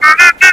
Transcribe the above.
Ha ha ha!